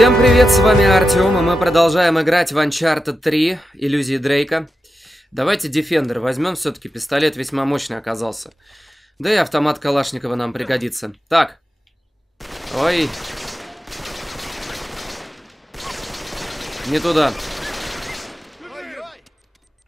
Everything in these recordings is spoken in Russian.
Всем привет, с вами Артем, и мы продолжаем играть в Uncharted 3, Иллюзии Дрейка. Давайте Defender возьмем, все-таки пистолет весьма мощный оказался. Да и автомат Калашникова нам пригодится. Так. Ой. Не туда.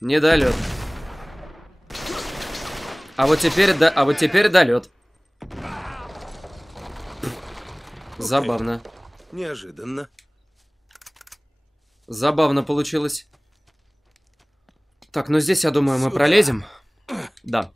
Не долет. А вот теперь, да, а вот теперь долет. Забавно. Неожиданно. Забавно получилось. Так, ну здесь, я думаю, мы пролезем. Да.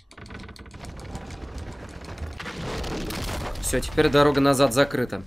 Все, теперь дорога назад закрыта.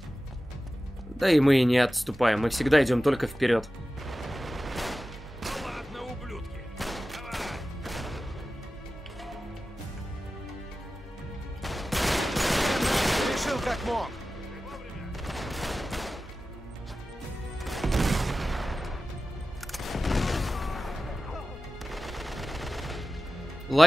Да и мы и не отступаем. Мы всегда идем только вперед.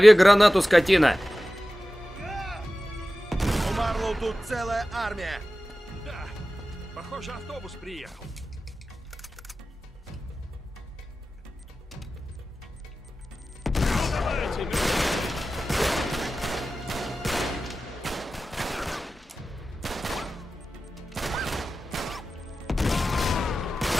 Лови гранату, скотина! У Марлоу тут целая армия. Да, похоже, автобус приехал.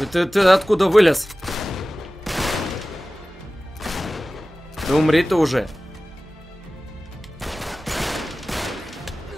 Ну. Ты, ты откуда вылез? Да умри ты уже.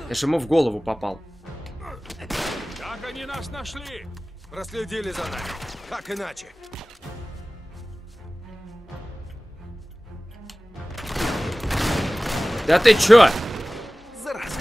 Я же ему в голову попал. Как они нас нашли? Проследили за нами. Как иначе? Да ты чё? Зараза.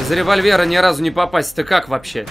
Из револьвера ни разу не попасть. Ты как вообще?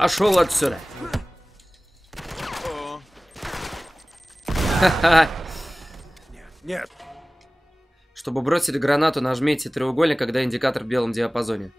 Пошел отсюда. Ха-ха. нет. Чтобы бросить гранату, нажмите треугольник, когда индикатор в белом диапазоне.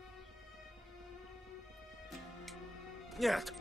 Нет.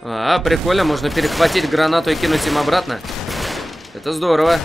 А, прикольно, можно перехватить гранату и кинуть им обратно. Это здорово.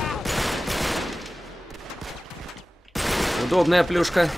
Удобная плюшка.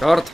Черт.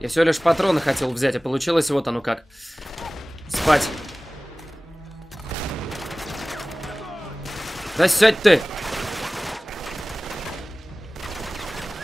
Я всего лишь патроны хотел взять, а получилось вот оно как. Спать. Да сядь ты!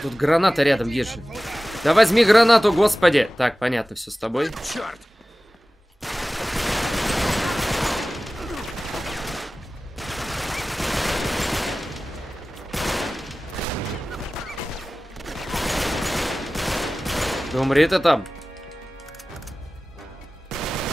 Тут граната рядом есть. Да возьми гранату, господи! Так, понятно, все с тобой. Черт. Ты там.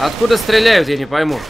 Откуда стреляют, я не пойму.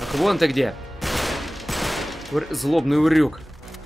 Ах, вон ты где. Ур- Злобный урюк.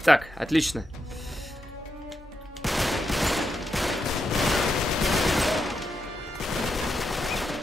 Так, отлично.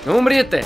Ну умри ты.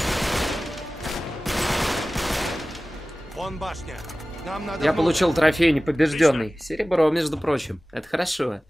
Вон башня. Нам надо... Я получил трофей непобежденный. Серебро, между прочим. Это хорошо.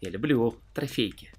Я люблю трофейки.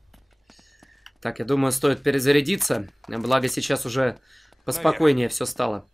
Так, я думаю, стоит перезарядиться. Благо сейчас уже поспокойнее все стало.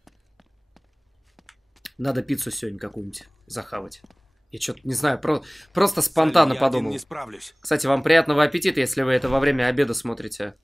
Надо пиццу сегодня какую-нибудь захавать. Я что-то не знаю, про- просто спонтанно один подумал. не справлюсь. Кстати, вам приятного аппетита, если вы это во время обеда смотрите.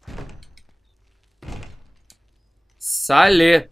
Салли!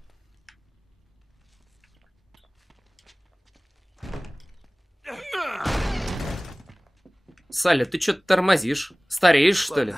Салли, ты что-то тормозишь? Стареешь, что ли?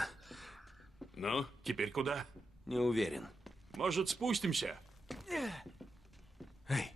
Ну, теперь куда? Не уверен. Может, спустимся? Эй,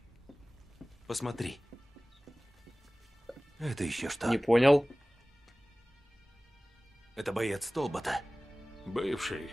посмотри. Это еще что? Не понял. Это боец Толбота. Бывший.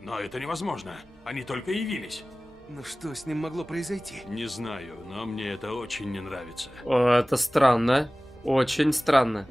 Но это невозможно. Они только явились. Ну что с ним могло произойти? Не знаю, но мне это очень не нравится. О, это странно. Очень странно.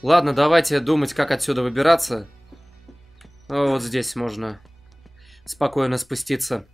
Ладно, давайте думать, как отсюда выбираться. О, вот здесь можно спокойно спуститься.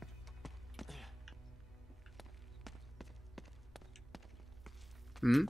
М?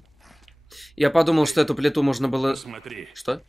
Я подумал, что эту плиту можно было... Посмотри, Что?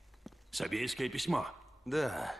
Собейское письмо. Да,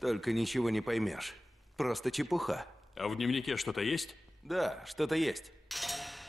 только ничего не поймешь. Просто чепуха. А в дневнике что-то есть? Да, что-то есть.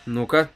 Ну-ка.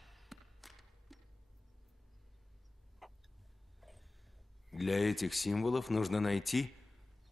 Для этих символов нужно найти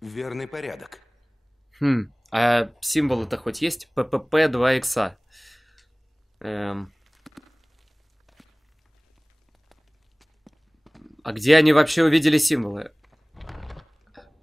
верный порядок. Хм, а символы-то хоть есть? ППП 2 икса. Эм. А где они вообще увидели символы?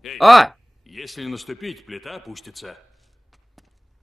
Эй, А! если наступить, плита опустится.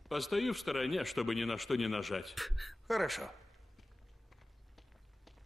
Постою в стороне, чтобы ни на что не нажать. Хорошо.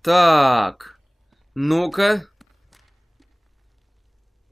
Так. Ну-ка.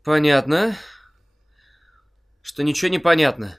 Понятно. Что ничего не понятно.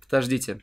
Подождите.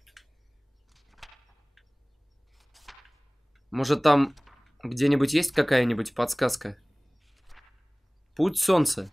Может там где-нибудь есть какая-нибудь подсказка? Путь солнца.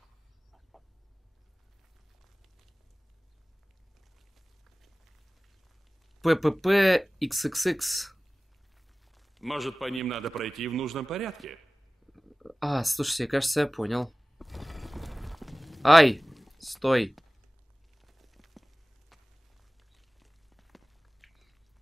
ППП XXX. Может, по ним надо пройти в нужном порядке? А, слушайте, кажется, я понял. Ай, стой.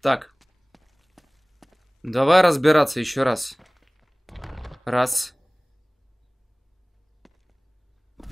Так. Давай разбираться еще раз. Раз.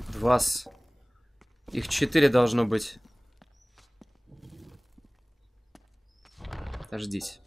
Два. Их четыре должно быть. Подождите.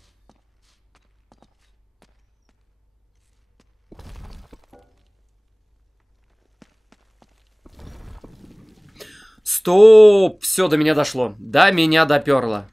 Стоп! Все, до меня дошло. До меня доперло.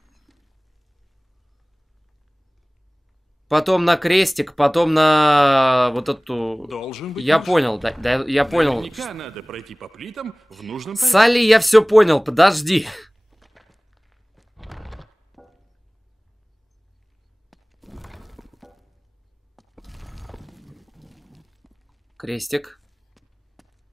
Потом на крестик, потом на вот эту... Должен быть. Я нужен. понял, да, да, я понял. Наверняка надо пройти по плитам в нужном порядке. Салли, я все понял, подожди. Крестик.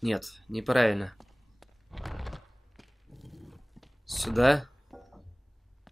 Нет, неправильно. Сюда.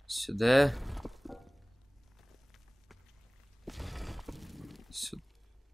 Сюда. Сю-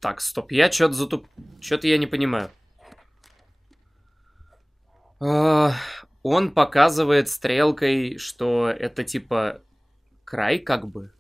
Так, стоп, я что-то затуп... Что-то я не понимаю. А, Он показывает стрелкой, что это типа край как бы.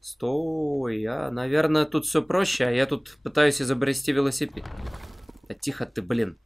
Стой, а, наверное, тут все проще, а я тут пытаюсь изобрести велосипед. Да тихо ты, блин.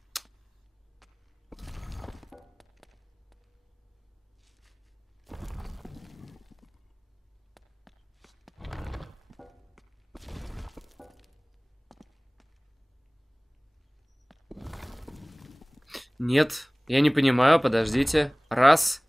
Нет, я не понимаю, подождите. Раз,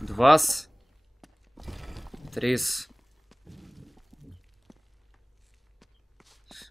два, три.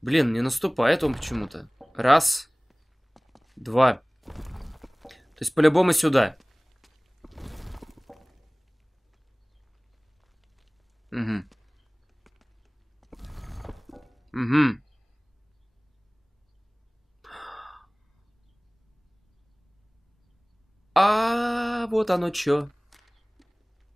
Блин, не наступает он почему-то. Раз, два. То есть по-любому сюда. Угу. Угу. А вот оно чё.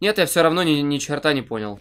Нет, я все равно ни, ни черта не понял.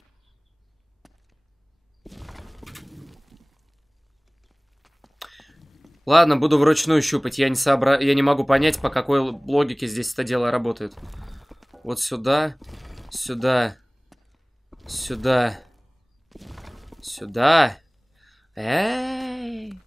Ладно, буду вручную щупать. Я не, сообра... я не могу понять, по какой логике здесь это дело работает. Вот сюда, сюда, сюда, сюда. Эй!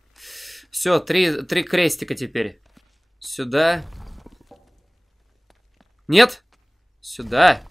Все, три, три крестика теперь. Сюда. Нет? Сюда.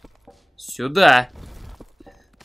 Сюда.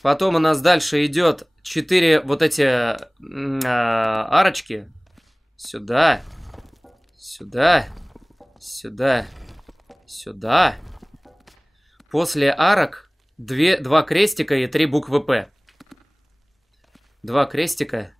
Потом у нас дальше идет четыре вот эти а, арочки. Сюда. Сюда. Сюда. Сюда. После арок две, два крестика и три буквы П. Два крестика.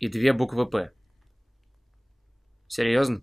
И две буквы П. Серьезно?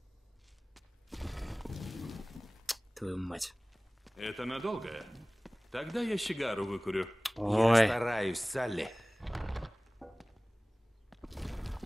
Твою мать. Это надолго? Тогда я сигару выкурю. Я Ой. стараюсь, Салли.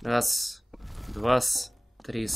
Раз, два, три,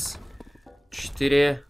четыре.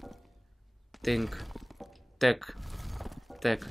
Тынк. Тек. Тек.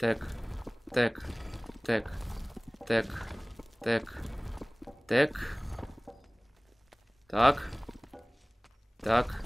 Тек. Тек. Тек. Тек. Тек. Тек. Так. Так.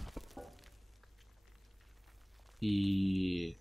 И...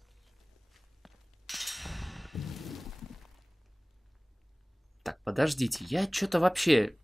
Так, подождите, я что-то вообще...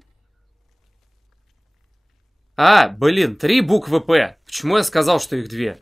А, блин, три буквы «П». Почему я сказал, что их две?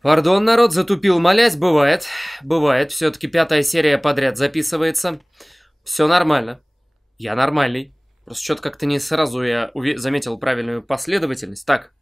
Пардон, народ, затупил, молясь, бывает. Бывает, все-таки пятая серия подряд записывается. Все нормально. Я нормальный. Просто что-то как-то не сразу я заметил правильную последовательность. Так.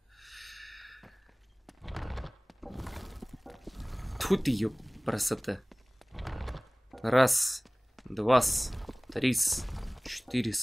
Ты, ё, красота. Раз, два, три, четыре,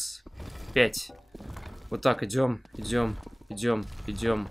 пять. Вот так идем, идем, идем, идем.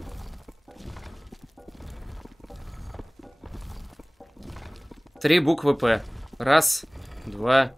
Три буквы П. Раз, два,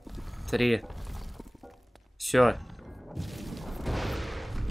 три. Все.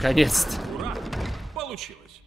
Конец-то. Ура! Получилось.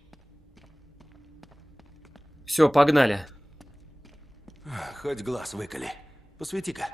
Все, погнали. Хоть глаз выколи. Посвети-ка.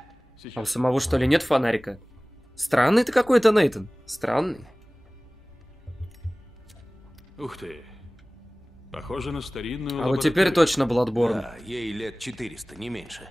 А у самого что ли нет фонарика? Странный ты какой-то, Нейтан. Странный. Ух ты. Похоже на старинную А вот теперь точно Bloodborne. Да, ей лет 400, не меньше.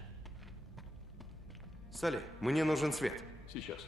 Салли, мне нужен свет. Сейчас.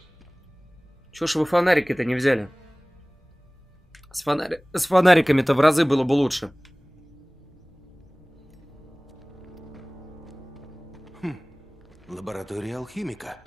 Чё ж вы фонарики-то не взяли? С, фонари... С фонариками-то в разы было бы лучше. Лаборатория алхимика.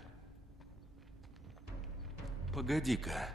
Погоди-ка.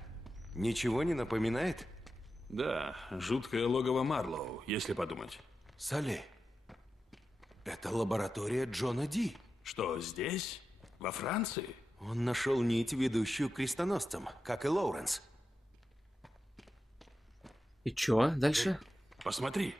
Ничего не напоминает? Да, жуткое логово Марлоу, если подумать. Салли, это лаборатория Джона Ди. Что, здесь? Во Франции? Он нашел нить, ведущую к крестоносцам, как и Лоуренс. И чё дальше? Посмотри.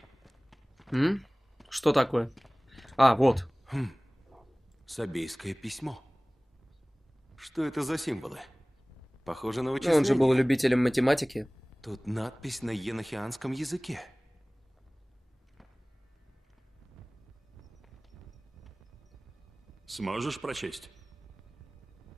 М? Что такое? А, вот. Сабейское письмо. Что это за символы? Похоже на Ну, вычисление. он же был любителем математики. Тут надпись на енохианском языке. Сможешь прочесть?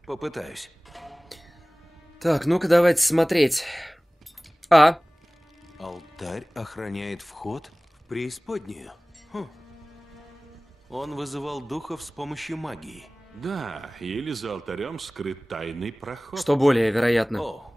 Попытаюсь. Так, ну-ка давайте смотреть. А, Алтарь охраняет вход в преисподнюю. Хм. Он вызывал духов с помощью магии. Да, или за алтарем скрыт тайный проход. что более вероятно. О,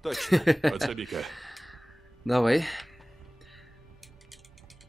точно. Подсоби-ка. Давай.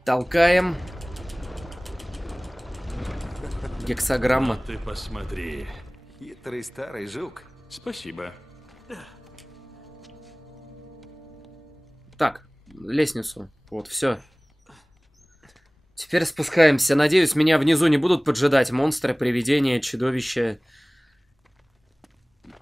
Толкаем. Гексограмма. Ты посмотри. Хитрый старый жук. Спасибо. Так, лестницу. Вот, все. Теперь спускаемся. Надеюсь, меня внизу не будут поджидать монстры, привидения, чудовища.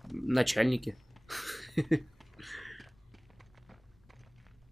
Начальники.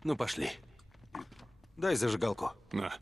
Ну, пошли. Дай зажигалку. На.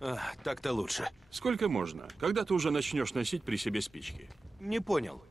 А, так-то лучше. Сколько можно? Когда ты уже начнешь носить при себе спички? Не понял.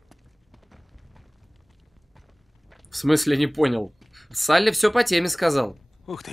В смысле, не понял. Салли все по теме сказал. Ух ты.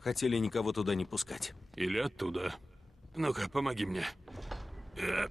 Хотели никого туда не пускать. Или оттуда. Ну-ка, помоги мне. Э,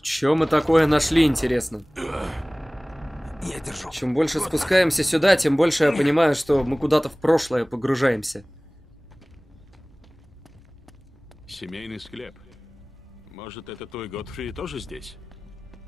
Че мы такое нашли, интересно? Я держу. Чем больше спускаемся сюда, тем больше я понимаю, что мы куда-то в прошлое погружаемся. Семейный склеп. Может, это твой Готфри тоже здесь?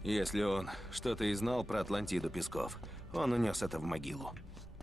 Если он что-то и знал про Атлантиду Песков, он унес это в могилу.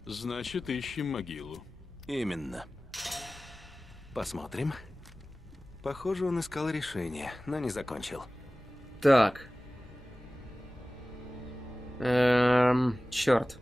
Значит, ищем могилу. Именно. Посмотрим. Похоже, он искал решение, но не закончил. Так. Эм, черт.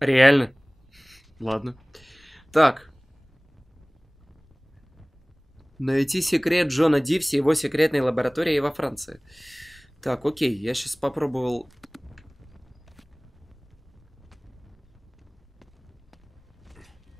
Реально? Ладно. Так. Найти секрет Джона Дивси, его секретной лаборатории во Франции. Так, окей, я сейчас попробовал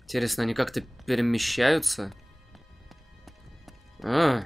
Интересно, они как-то перемещаются? А.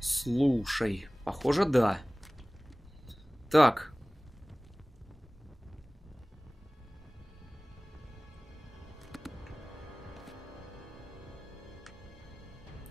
Слушай, похоже, да. Так.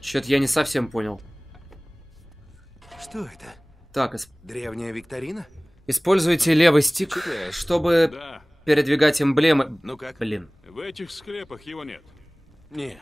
Что-то я не совсем понял. Что это? Так, ис- Древняя викторина? используйте левый стик, Читаешь? чтобы Да, передвигать эмблемы. Ну как? Блин. в этих склепах его нет. Нет.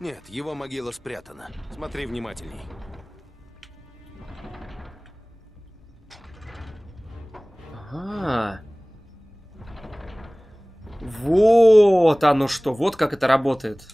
Нет, его могила спрятана. Смотри внимательней. Ага. Вот оно что, вот как это работает.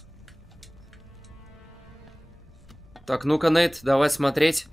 Так, ну-ка, Нейт, давай смотреть.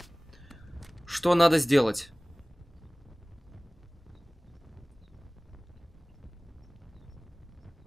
Что надо сделать?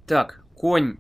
Так, конь.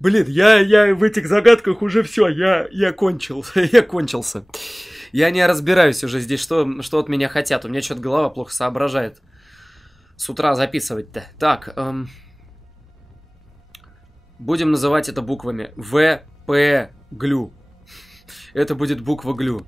Блин, я, я в этих загадках уже все, я, я кончил, я кончился. Я не разбираюсь уже здесь, что, что от меня хотят. У меня что-то голова плохо соображает. С утра записывать-то. Так, эм, будем называть это буквами. В, П, глю. Это будет буква глю.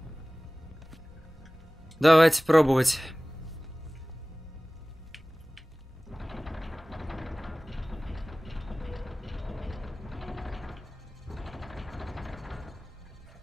Давайте пробовать.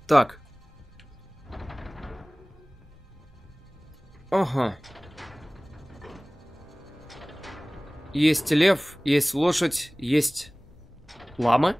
Так. Ага. Есть лев, есть лошадь, есть лама,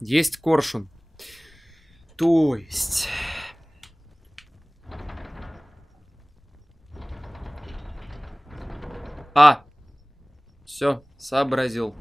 есть коршун. То есть... А! Все, сообразил.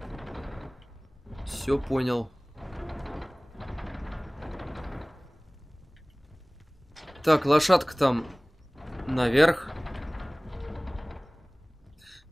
Все понял. Так, лошадка там наверх.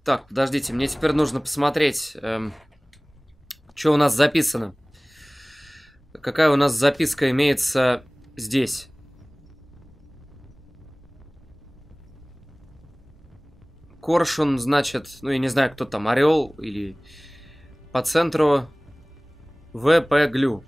Так, подождите, мне теперь нужно посмотреть, эм, что у нас записано. Какая у нас записка имеется здесь. Коршун, значит, ну я не знаю, кто там, орел или по центру ВП Глю.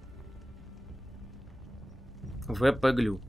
ВП Глю.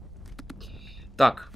Так.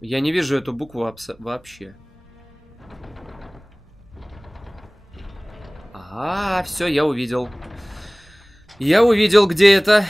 Я не вижу эту букву вообще. А, все, я увидел. Я увидел, где это.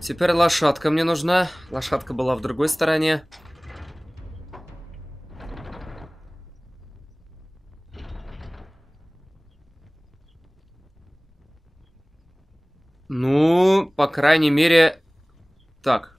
Теперь лошадка мне нужна. Лошадка была в другой стороне. Ну, по крайней мере... Так.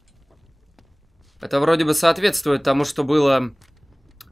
Это вроде бы соответствует тому, что было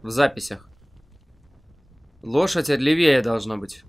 в записях. Лошадь левее должна быть.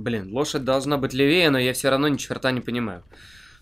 Блин, лошадь должна быть левее, но я все равно ни черта не понимаю.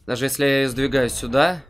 Даже если я ее сдвигаю сюда...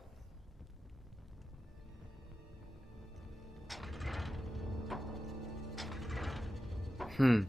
Хм.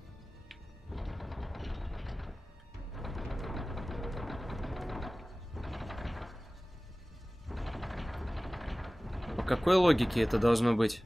По какой логике это должно быть?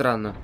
Странно.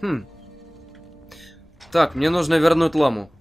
Хм. Так, мне нужно вернуть ламу.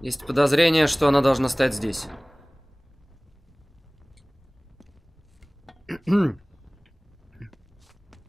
Есть подозрение, что она должна стоять здесь.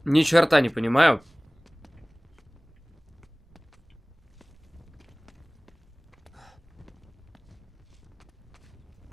Ни черта не понимаю.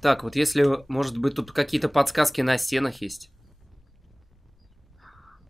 Так, вот если, может быть, тут какие-то подсказки на стенах есть.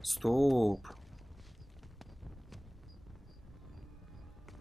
Стоп.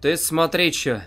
Ты смотри, чё.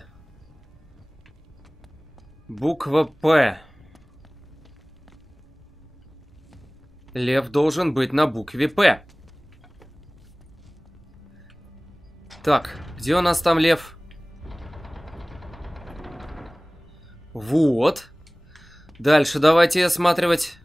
Буква П. Лев должен быть на букве П. Так, где у нас там лев? Вот. Дальше давайте осматривать.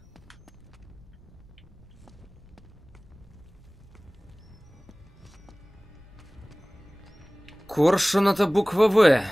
Коршун это буква В.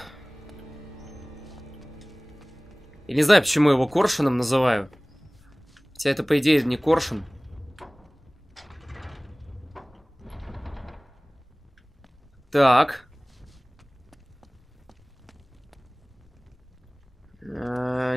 Я не знаю, почему его коршуном называю. Хотя это, по идее, не коршун. Так.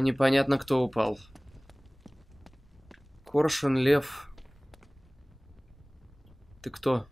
Непонятно, кто упал. Коршун, лев. Ты кто?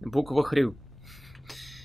Буква Хрю.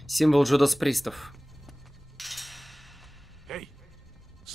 Символ Джудас Пристов.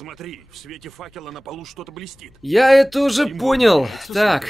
Смотри, в свете факела на полу что-то блестит. Я это уже Ему понял. Так,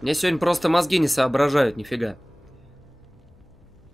мне сегодня просто мозги не соображают, нифига.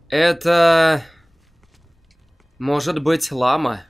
Это... Может быть, лама?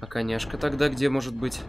А коняшка тогда где может быть?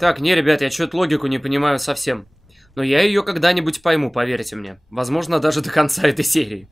Так, не, ребят, я что-то логику не понимаю совсем. Но я ее когда-нибудь пойму, поверьте мне. Возможно, даже до конца этой серии.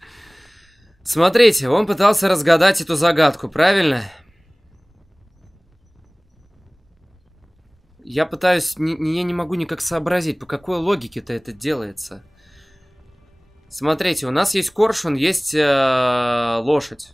Смотрите, он пытался разгадать эту загадку, правильно? Я пытаюсь... Не, я не могу никак сообразить, по какой логике-то это делается. Смотрите, у нас есть коршун, есть э, лошадь.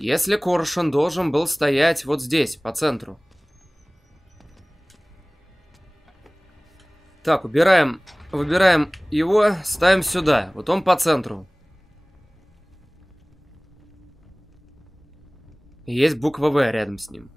Если коршун должен был стоять вот здесь, по центру. Так, убираем, выбираем его, ставим сюда. Вот он по центру. Есть буква В рядом с ним.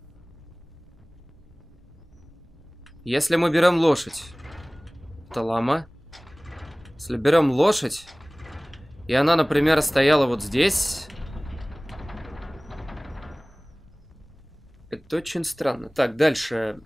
Если мы берем лошадь, это лама. Если берем лошадь, и она, например, стояла вот здесь... Это очень странно. Так, дальше.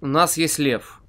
У нас есть лев.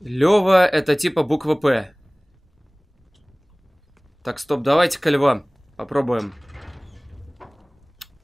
Лева это типа буква П. Так, стоп, давайте-ка льва попробуем.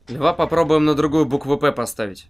Льва попробуем на другую букву П поставить.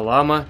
А лама?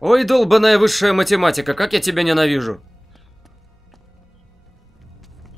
Ой, долбаная высшая математика, как я тебя ненавижу.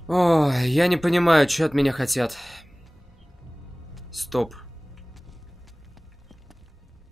Ой, я не понимаю, что от меня хотят. Стоп.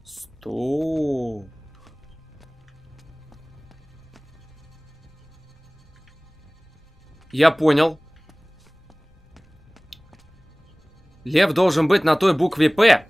Стоп. Я понял. Лев должен быть на той букве П,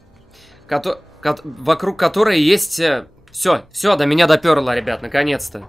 кото ко вокруг которой есть... Все, все, до меня доперло, ребят, наконец-то.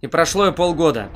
И прошло и полгода.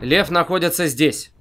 Лев находится здесь.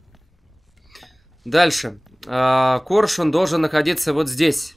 Дальше. А, коршун должен находиться вот здесь.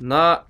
На...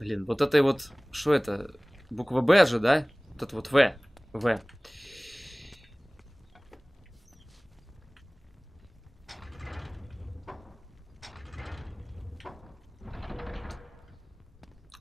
Блин, вот этой вот... Что это? Буква Б же, да? Вот это вот В. В.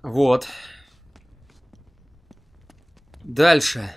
Вот. Дальше.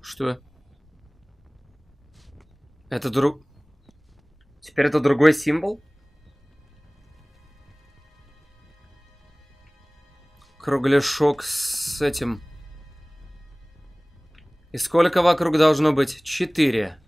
Что? Это друг... Теперь это другой символ? Кругляшок с этим... И сколько вокруг должно быть? Четыре.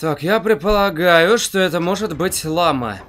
Так, я предполагаю, что это может быть лама.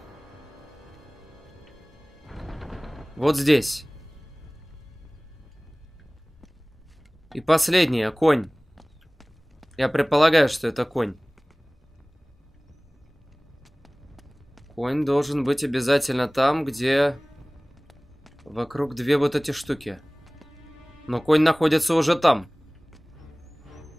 Вот здесь. И последнее, конь. Я предполагаю, что это конь. Конь должен быть обязательно там, где вокруг две вот эти штуки. Но конь находится уже там.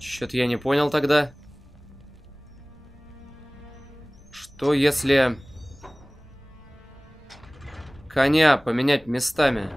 Что-то я не понял тогда. Что если... Коня поменять местами?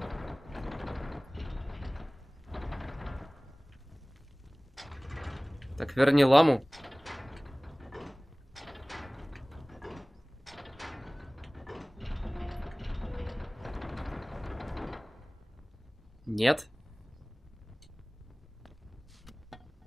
Так, верни ламу. Нет.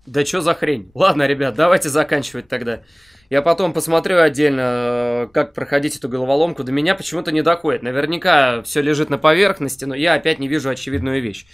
Да что за хрень? Ладно, ребят, давайте заканчивать тогда. Я потом посмотрю отдельно, э, как проходить эту головоломку. До меня почему-то не доходит. Наверняка все лежит на поверхности, но я опять не вижу очевидную вещь.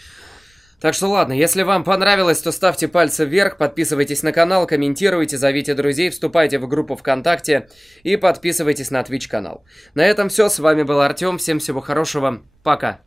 Так что ладно, если вам понравилось, то ставьте пальцы вверх, подписывайтесь на канал, комментируйте, зовите друзей, вступайте в группу ВКонтакте и подписывайтесь на Twitch канал. На этом все, с вами был Артем, всем всего хорошего, пока.